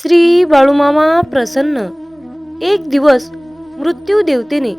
श्री बाळूमामा प्रसन्न. एक दिवस मृत्यू देवतेने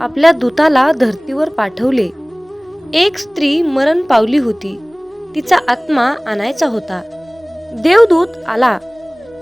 आपल्या दूताला धर्तीवर पाठवले. एक स्त्री मरण पावली होती. तिचा आत्मा आणायचा होता. देवदूत आला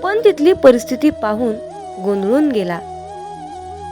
पण तिथली परिस्थिती पाहून गोंधळून गेला.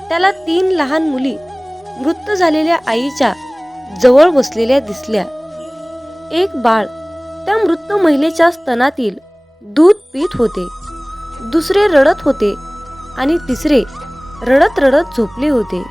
त्याला तीन लहान मुली मृत झालेल्या आईच्या जवळ बसलेल्या दिसल्या. एक बाळ त्या मृत महिलेच्या स्तनातील दूध पीत होते. दुसरे रडत होते आणि तिसरे रडत रडत झोपले होते.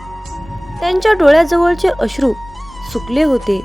त्यांच्या डोळ्याजवळचे अश्रू सुकले होते.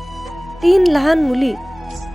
तीन लहान मुली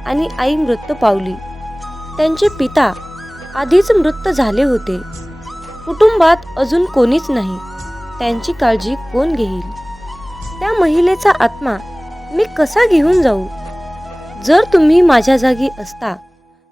आणि आई मृत पावली. त्यांचे पिता आधीच मृत झाले होते. कुटुंबात अजून कोणीच नाही. त्यांची काळजी कोण घेईल? त्या महिलेचा आत्मा मी कसा घेऊन जाऊ? जर तुम्ही माझ्या जागी असता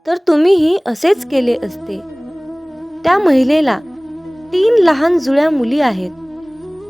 तर तुम्हीही असेच केले असते. त्या महिलेला तीन लहान जुळ्या मुली आहेत.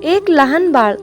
एक लहान बाळ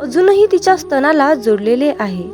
अजूनही तिच्या स्तनाला जोडलेले आहे.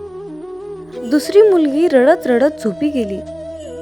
दुसरी मुलगी रडत रडत झोपी गेली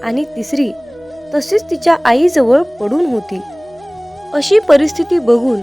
आणि तिसरी तशीच तिच्या आईजवळ पडून होती. अशी परिस्थिती बघून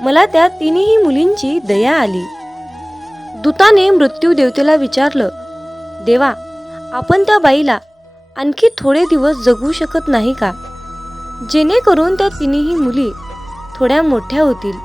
मला त्या तिन्ही मुलींची दया आली. दूताने मृत्यू देवतेला विचारलं देवा आपण त्या बाईला आणखी थोडे दिवस जगू शकत नाही का? जेणेकरून त्या तिन्ही मुली थोड्या मोठ्या होतील.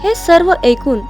हे सर्व ऐकून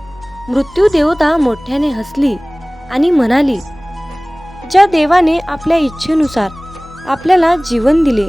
मृत्यू देवता मोठ्याने हसली आणि म्हणाली ज्या देवाने आपल्या इच्छेनुसार आपल्याला जीवन दिले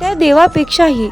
त्या देवापेक्षाही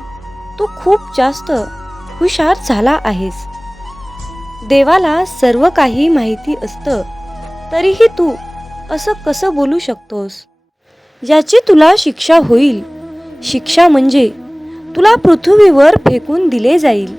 तू खूप जास्त हुशार झाला आहेस. देवाला सर्व काही माहिती असतं तरीही तू असं कसं बोलू शकतोस? याची तुला शिक्षा होईल. शिक्षा म्हणजे तुला पृथ्वीवर फेकून दिले जाईल.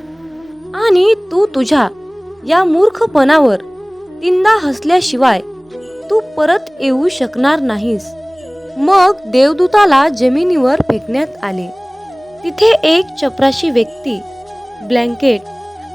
आणि तू तुझ्या या मूर्खपणावर तीनदा हसल्याशिवाय तू परत येऊ शकणार नाहीस. मग देवदूताला जमिनीवर फेकण्यात आले. तिथे एक चपराशी व्यक्ती ब्लँकेट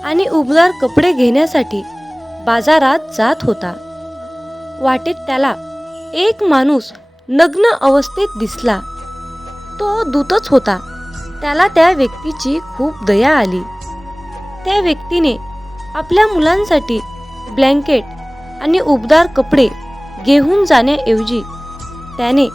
आणि उबदार कपडे घेण्यासाठी बाजारात जात होता. वाटेत त्याला एक माणूस नग्न अवस्थेत दिसला. तो दूतच होता. त्याला त्या व्यक्तीची खूप दया आली. त्या व्यक्तीने आपल्या मुलांसाठी ब्लँकेट आणि उबदार कपडे घेऊन जाण्याऐवजी त्याने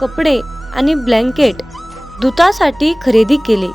कपडे आणि ब्लँकेट दूतासाठी खरेदी केले.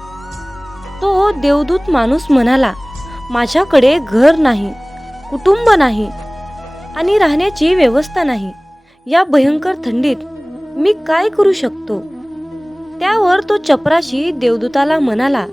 तो देवदूत माणूस म्हणाला माझ्याकडे घर नाही कुटुंब नाही आणि राहण्याची व्यवस्था नाही. या भयंकर थंडीत मी काय करू शकतो? त्यावर तो चपराशी देवदूताला म्हणाला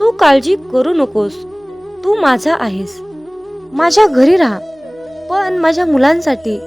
तू काळजी करू नकोस. तू माझा आहेस. माझ्या घरी राहा. पण माझ्या मुलांसाठी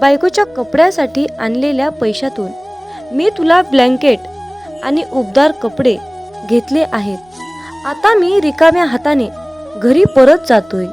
बायकोच्या कपड्यासाठी आणलेल्या पैशातून मी तुला ब्लँकेट आणि उबदार कपडे घेतले आहेत. आता मी रिकाम्या हाताने घरी परत जातोय.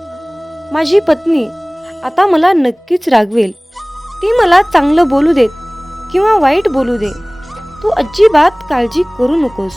माझी पत्नी आता मला नक्कीच रागवेल. ती मला चांगलं बोलू देत किंवा वाईट बोलू दे. तू अजिबात काळजी करू नकोस.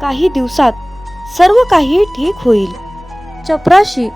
काही दिवसात सर्व काही ठीक होईल. चपराशी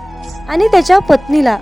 आणि त्याच्या पत्नीला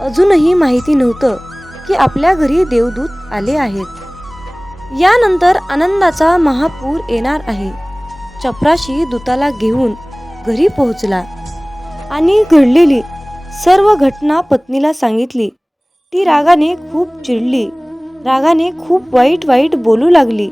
अजूनही माहिती नव्हतं की आपल्या घरी देवदूत आले आहेत. यानंतर आनंदाचा महापूर येणार आहे. चपराशी दूताला घेऊन घरी पोहोचला आणि घडलेली सर्व घटना पत्नीला सांगितली. ती रागाने खूप चिडली. रागाने खूप वाईट वाईट बोलू लागली.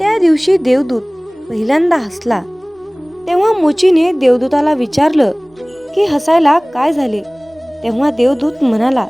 त्या दिवशी देवदूत पहिल्यांदा हसला. तेव्हा मोचीने देवदूताला विचारलं की हसायला काय झाले? तेव्हा देवदूत म्हणाला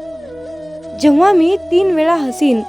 जेव्हा मी तीन वेळा हसीन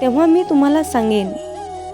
तेव्हा मी तुम्हाला सांगेन.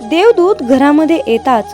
देवदूत घरामध्ये येताच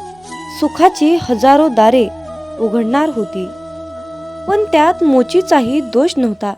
सुखाची हजारो दारे उघडणार होती. पण त्यात मोचीचाही दोष नव्हता.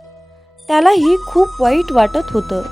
त्यालाही खूप वाईट वाटत होतं.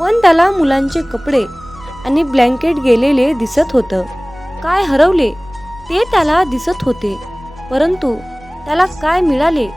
पण त्याला मुलांचे कपडे आणि ब्लँकेट गेलेले दिसत होतं. काय हरवले? ते त्याला दिसत होते. परंतु त्याला काय मिळाले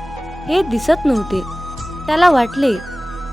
हे दिसत नव्हते. त्याला वाटले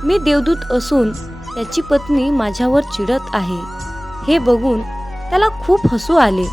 मी देवदूत असून त्याची पत्नी माझ्यावर चिडत आहे. हे बघून त्याला खूप हसू आले.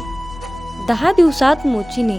दहा दिवसात मोचीने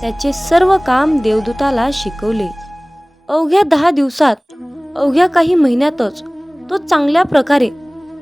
त्याचे सर्व काम देवदूताला शिकवले. अवघ्या दहा दिवसात अवघ्या काही महिन्यातच तो चांगल्या प्रकारे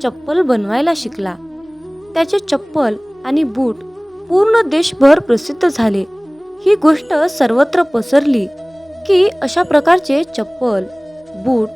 चप्पल बनवायला शिकला. त्याचे चप्पल आणि बूट पूर्ण देशभर प्रसिद्ध झाले. ही गोष्ट सर्वत्र पसरली की अशा प्रकारचे चप्पल बूट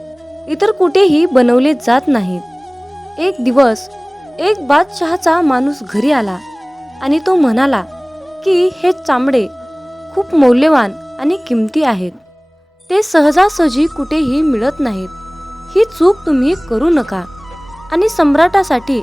इतर कुठेही बनवले जात नाहीत. एक दिवस एक बादशहाचा माणूस घरी आला आणि तो म्हणाला की हे चामडे खूप मौल्यवान आणि किमती आहेत. ते सहजासहजी कुठेही मिळत नाहीत. ही चूक तुम्ही करू नका. आणि सम्राटासाठी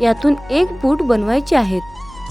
यातून एक बूट बनवायचे आहेत.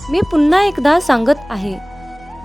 मी पुन्हा एकदा सांगत आहे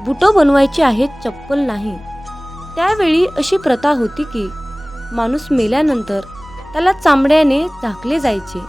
बुटं बनवायची आहेत चप्पल नाही. त्यावेळी अशी प्रथा होती की माणूस मेल्यानंतर त्याला चांबड्याने झाकले जायचे.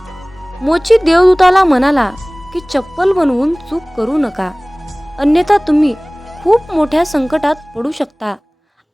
मोची देवदूताला म्हणाला की चप्पल बनवून चूक करू नका. अन्यथा तुम्ही खूप मोठ्या संकटात पडू शकता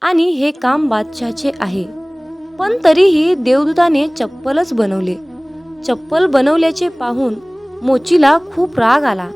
आणि हे काम बादशहाचे आहे. पण तरीही देवदूताने चप्पलच बनवले. चप्पल बनवल्याचे पाहून मोचीला खूप राग आला.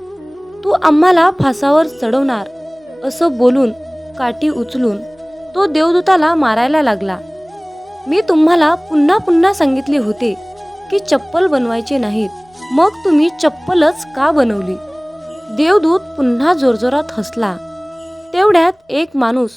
तू आम्हाला फासावर चढवणार असं बोलून काठी उचलून तो देवदूताला मारायला लागला. मी तुम्हाला पुन्हा पुन्हा सांगितले होते की चप्पल बनवायचे नाहीत. मग तुम्ही चप्पलच का बनवली? देवदूत पुन्हा जोरजोरात हसला. तेवढ्यात एक माणूस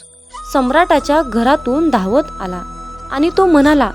सम्राटाच्या घरातून धावत आला आणि तो म्हणाला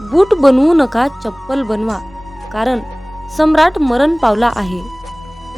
बूट बनवू नका चप्पल बनवा. कारण सम्राट मरण पावला आहे.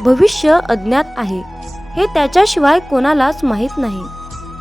भविष्य अज्ञात आहे. हे त्याच्याशिवाय कोणालाच माहीत नाही.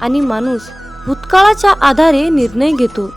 आणि माणूस भूतकाळाच्या आधारे निर्णय घेतो.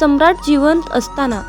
सम्राट जिवंत असताना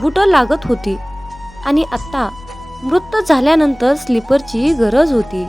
बुटं लागत होती. आणि आत्ता मृत झाल्यानंतर स्लीपरची गरज होती.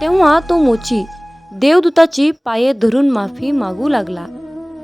तेव्हा तो मोची देवदूताची पाये धरून माफी मागू लागला.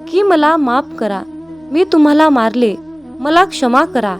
की मला माफ करा. मी तुम्हाला मारले. मला क्षमा करा.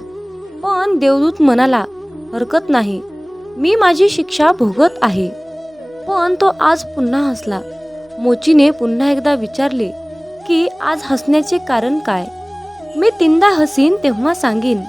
पण देवदूत म्हणाला हरकत नाही. मी माझी शिक्षा भोगत आहे. पण तो आज पुन्हा हसला. मोचीने पुन्हा एकदा विचारले की आज हसण्याचे कारण काय? मी तीनदा हसीन तेव्हा सांगीन.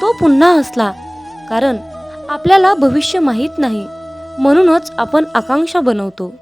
तो पुन्हा हसला कारण आपल्याला भविष्य माहीत नाही. म्हणूनच आपण आकांक्षा बनवतो.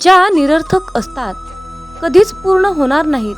ज्या निरर्थक असतात कधीच पूर्ण होणार नाहीत.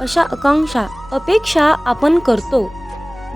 अशा आकांक्षा अपेक्षा आपण करतो.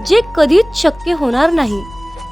जे कधीच शक्य होणार नाही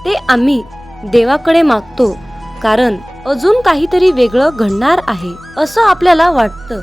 ते आम्ही देवाकडे मागतो कारण अजून काहीतरी वेगळं घडणार आहे असं आपल्याला वाटतं.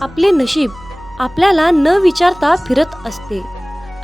आपले नशीब आपल्याला न विचारता फिरत असते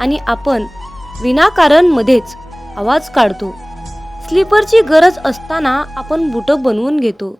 आणि आपण विनाकारण मध्येच आवाज काढतो. स्लीपरची गरज असताना आपण बुटं बनवून घेतो.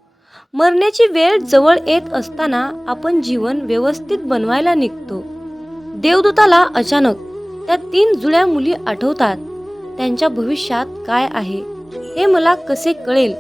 मरण्याची वेळ जवळ येत असताना आपण जीवन व्यवस्थित बनवायला निघतो. देवदूताला अचानक त्या तीन जुळ्या मुली आठवतात. त्यांच्या भविष्यात काय आहे हे मला कसे कळेल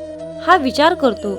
हा विचार करतो.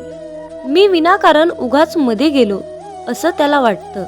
मी विनाकारण उगाच मध्ये गेलो असं त्याला वाटतं.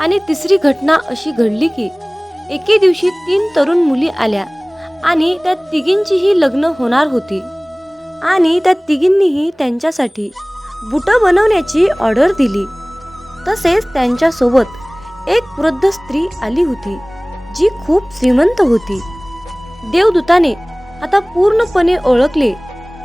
आणि तिसरी घटना अशी घडली की एके दिवशी तीन तरुण मुली आल्या आणि त्या तिघींचीही लग्न होणार होती. आणि त्या तिघींनीही त्यांच्यासाठी बुटं बनवण्याची ऑर्डर दिली. तसेच त्यांच्यासोबत एक वृद्ध स्त्री आली होती. जी खूप श्रीमंत होती. देवदूताने आता पूर्णपणे ओळखले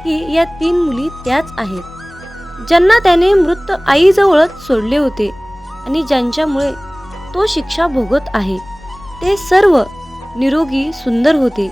की या तीन मुली त्याच आहेत. ज्यांना त्याने मृत आईजवळच सोडले होते आणि ज्यांच्यामुळे तो शिक्षा भोगत आहे. ते सर्व निरोगी सुंदर होते.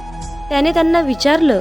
त्याने त्यांना विचारलं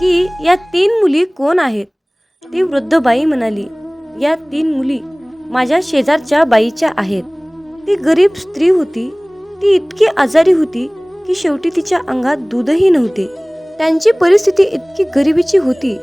की या तीन मुली कोण आहेत? ती वृद्ध बाई म्हणाली या तीन मुली माझ्या शेजारच्या बाईच्या आहेत. ती गरीब स्त्री होती ती इतकी आजारी होती की शेवटी तिच्या अंगात दूधही नव्हते. त्यांची परिस्थिती इतकी गरिबीची होती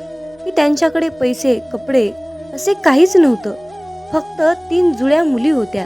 की त्यांच्याकडे पैसे कपडे असे काहीच नव्हतं. फक्त तीन जुळ्या मुली होत्या.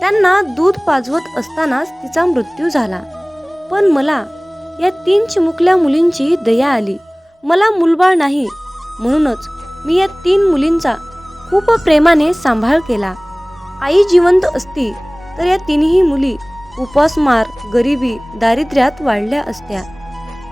त्यांना दूध पाजवत असतानाच तिचा मृत्यू झाला. पण मला या तीन चिमुकल्या मुलींची दया आली. मला मुलबाळ नाही. म्हणूनच मी या तीन मुलींचा खूप प्रेमाने सांभाळ केला. आई जिवंत असती तर या तिन्ही मुली उपासमार गरिबी दारिद्र्यात वाढल्या असत्या.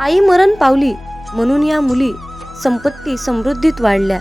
आई मरण पावली म्हणून या मुली संपत्ती समृद्धीत वाढल्या.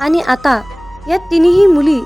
आणि आता या तिन्ही मुली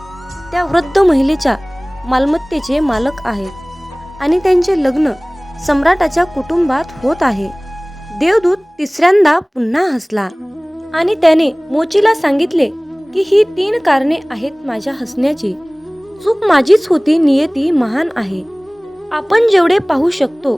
त्या वृद्ध महिलेच्या मालमत्तेचे मालक आहेत. आणि त्यांचे लग्न सम्राटाच्या कुटुंबात होत आहे. देवदूत तिसऱ्यांदा पुन्हा हसला. आणि त्याने मोचीला सांगितले की ही तीन कारणे आहेत माझ्या हसण्याची. चूक माझीच होती नियती महान आहे. आपण जेवढे पाहू शकतो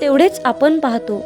तेवढेच आपण पाहतो.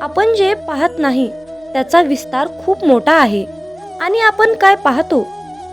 आपण जे पाहत नाही त्याचा विस्तार खूप मोठा आहे. आणि आपण काय पाहतो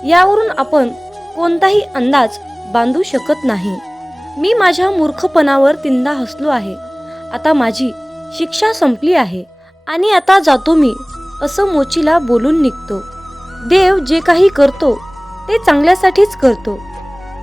यावरून आपण कोणताही अंदाज बांधू शकत नाही. मी माझ्या मूर्खपणावर तिंदा हसलो आहे. आता माझी शिक्षा संपली आहे. आणि आता जातो मी असं मोचीला बोलून निघतो. देव जे काही करतो ते चांगल्यासाठीच करतो.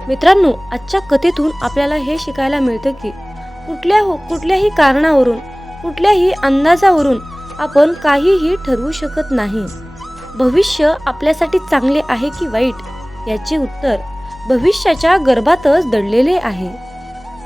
मित्रांनो आजच्या कथेतून आपल्याला हे शिकायला मिळतं की कुठल्या हो कुठल्याही कारणावरून कुठल्याही अंदाजावरून आपण काहीही ठरवू शकत नाही. भविष्य आपल्यासाठी चांगले आहे की वाईट याचे उत्तर भविष्याच्या गर्भातच दडलेले आहे.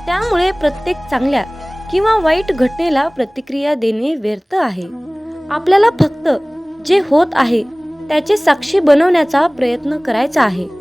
त्यामुळे प्रत्येक चांगल्या किंवा वाईट घटनेला प्रतिक्रिया देणे व्यर्थ आहे. आपल्याला फक्त जे होत आहे त्याचे साक्षी बनवण्याचा प्रयत्न करायचा आहे.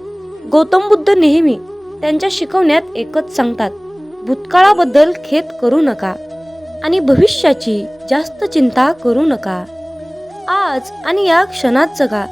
गौतम बुद्ध नेहमी त्यांच्या शिकवण्यात एकच सांगतात भूतकाळाबद्दल खेद करू नका आणि भविष्याची जास्त चिंता करू नका. आज आणि या क्षणात जगा.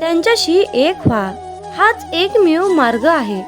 त्यांच्याशी एक व्हा. हाच एकमेव मार्ग आहे.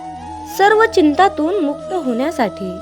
सर्व चिंतातून मुक्त होण्यासाठी.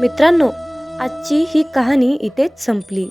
मित्रांनो आजची ही कहाणी इथेच संपली.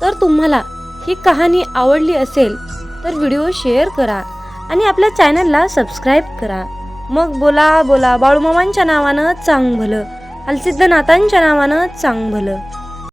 तर तुम्हाला ही कहाणी आवडली असेल तर व्हिडिओ शेअर करा आणि आपल्या चॅनलला सबस्क्राईब करा. मग बोला बोला बाळूमामांच्या नावानं चांग भलं हलसिद्धनाथांच्या नावानं चांग भलं